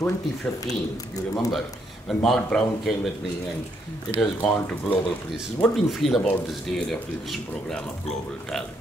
2015, you remember, when Mark Brown came with me and it has gone to global places. What do you feel about this DNA of Leadership program of global talent?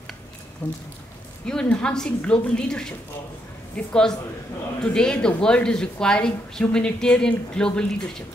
You're enhancing global leadership because today the world is requiring humanitarian global leadership.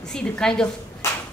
You see the kind of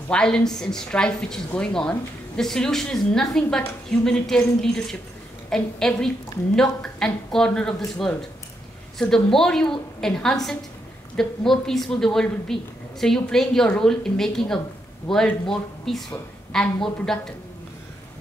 violence and strife which is going on, the solution is nothing but humanitarian leadership in every nook and corner of this world. So the more you enhance it, the more peaceful the world will be. So you're playing your role in making a world more peaceful and more productive.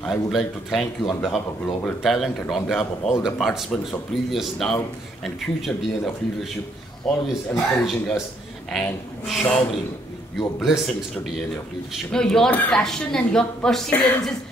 I would like to thank you on behalf of Global Talent and on behalf of all the participants of previous, now, and future DNA of Leadership, always encouraging us and showering your blessings to DNA of Leadership. No, your passion and your perseverance is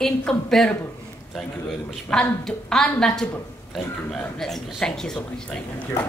incomparable, Thank you very much, ma'am. un- unmatchable. Thank you, ma'am. Thank you. so Thank you so much. Thank you. Dr.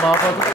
Mahapatra.